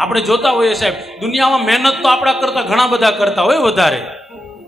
આપણે જોતા હોઈએ સાહેબ, દુનિયામાં મહેનત તો આપણા કરતા ઘણા બધા કરતા હોય વધારે.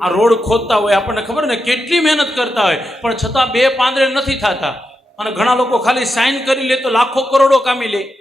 આ રોડ ખોદતા હોય, આપણને ખબર ને કેટલી મહેનત કરતા હોય, પણ છતાં બે પાંદરે નથી થતા. અને ઘણા લોકો ખાલી સાઇન કરી લે તો લાખો કરોડો કામી લે.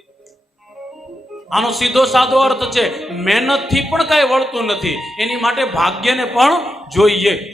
આનો સીધો સાદો અર્થ છે, મહેનતથી પણ કાંઈ વળતું નથી. એની માટે ભાગ્યને પણ જોઈએ.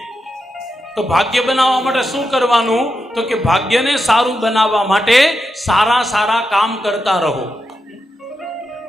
તો ભાગ્ય બનાવવા માટે શું કરવાનું? તો કે ભાગ્યને સારું બનાવવા માટે સારા સારા કામ કરતા રહો.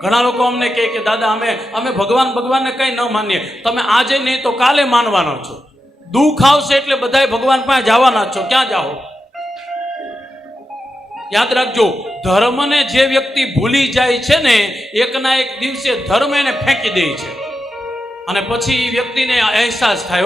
ઘણા લોકો અમને કહે કે, દાદા, અમે અમે ભગવાન, ભગવાનને કંઈ ન માનીએ. તમે આજે નહીં તો કાલે માનવાનો છો. દુઃખ આવશે એટલે બધાય ભગવાન પાસે જવાના છો. ક્યાં જાઓ? યાદ રાખજો, ધર્મને જે વ્યક્તિ ભૂલી જાય છે ને, એકના એક દિવસે ધર્મ એને ફેંકી દે છે. અને પછી એ વ્યક્તિને અહેસાસ થાય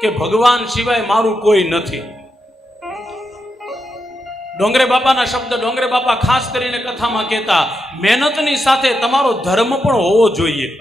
કે ભગવાન સિવાય મારું કોઈ નથી. ડોંગરે બાપાના શબ્દ ડોંગરે બાપા ખાસ કરીને કથામાં કહેતા, મહેનતની સાથે તમારો ધર્મ પણ હોવો જોઈએ.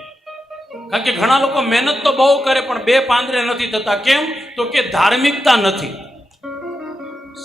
કારણ કે ઘણા લોકો મહેનત તો બહુ કરે, પણ બે પાંદરે નથી થતા. કેમ? તો કે ધાર્મિકતા નથી.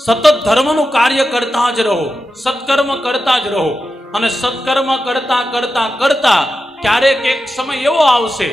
સતત ધર્મનું કાર્ય કરતા જ રહો, સત્કર્મ કરતા જ રહો. અને સત્કર્મ કરતા કરતા કરતા ક્યારેક એક સમય એવો આવશે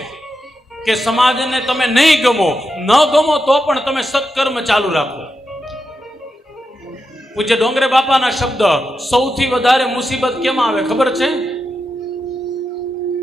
કે સમાજને તમે નહીં ગમો. ન ગમો તો પણ તમે સત્કર્મ ચાલુ રાખો. પૂજ્ય ડોંગરે બાપાના શબ્દ, સૌથી વધારે મુસીબત કેમ આવે? ખબર છે?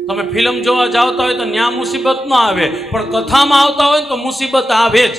તમે ફિલ્મ જોવા જાવતા હોય તો ન્યા મુસીબત ન આવે, પણ કથામાં આવતા હોય તો મુસીબત આવે જ.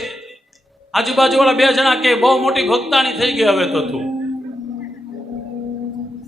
આજુબાજુ વાળા બે જણા કે, બહુ મોટી ભક્તાણી થઈ ગઈ હવે તો તું.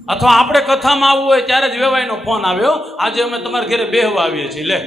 અથવા આપણે કથામાં આવવું હોય ત્યારે જ વેવાઈનો ફોન આવ્યો, આજે અમે તમારા ઘરે બેહવા આવીએ છીએ, લે.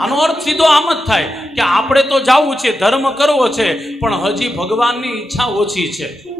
આનો અર્થ સીધો આમ જ થાય કે આપણે તો જવું છે, ધર્મ કરવો છે, પણ હજી ભગવાનની ઈચ્છા ઓછી છે.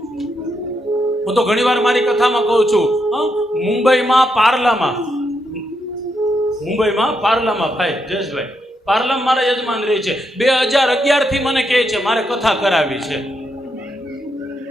હું તો ઘણીવાર મારી કથામાં કહું છું મુંબઈમાં પાર્લામાં. મુંબઈમાં પાર્લામાં ભાઈ, જયેશભાઈ, પાર્લામાં મારા યજમાન રહે છે. બે હજાર અગિયારથી મને કહે છે, મારે કથા કરાવી છે.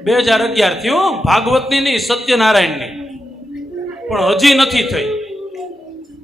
બે હજાર અગિયારથી, હો, ભાગવતની નહીં, સત્યનારાયણની. પણ હજી નથી થઈ.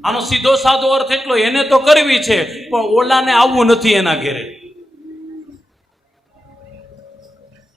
આનો સીધો સાદો અર્થ એટલો, એને તો કરવી છે, પણ ઓલાને આવવું નથી એના ઘેરે.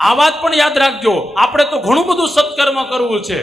આ વાત પણ યાદ રાખજો, આપણે તો ઘણું બધું સત્કર્મ કરવું છે.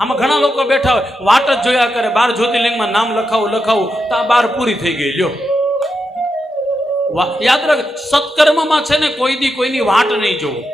આમાં ઘણા લોકો બેઠા હોય, વાટ જ જોયા કરે, બાર જ્યોતિર્લિંગમાં નામ લખાવું લખાવું, તો આ બાર પૂરી થઈ ગઈ, લ્યો. યાદ રાખ, સત્કર્મમાં છે ને કોઈ દી કોઈની વાટ નહીં જોવું.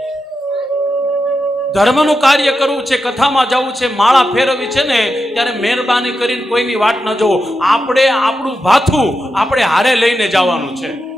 ધર્મનું કાર્ય કરવું છે, કથામાં જવું છે, માળા ફેરવવી છે ને, ત્યારે મહેરબાની કરીને કોઈની વાટ ન જોવો. આપણે આપણું ભાથું આપણે હારે લઈને જવાનું છે.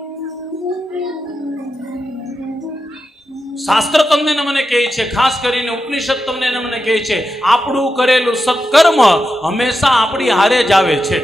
શાસ્ત્ર તમને ને મને કહે છે, ખાસ કરીને ઉપનિષદ તમને ને મને કહે છે, આપણું કરેલું સત્કર્મ હંમેશા આપણી હારે જ આવે છે.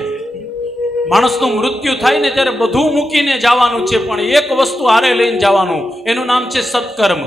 માણસનું મૃત્યુ થાય ને ત્યારે બધું મૂકીને જવાનું છે, પણ એક વસ્તુ હારે લઈને જવાનું, એનું નામ છે સત્કર્મ.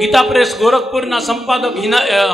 ગીતા પ્રેસ ગોરખપુરના સંપાદક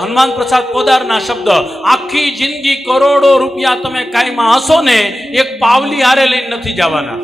હનુમાન પ્રસાદ પોદારના શબ્દ, આખી જિંદગી કરોડો રૂપિયા તમે કાંઈમાં હશો ને, એક પાવલી હારે લઈને નથી જવાના.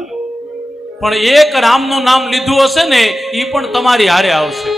પણ એક રામનું નામ લીધું હશે ને એ પણ તમારી હારે આવશે.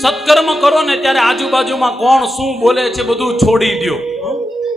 સત્કર્મ કરો ને ત્યારે આજુબાજુમાં કોણ શું બોલે છે બધું છોડી દ્યો.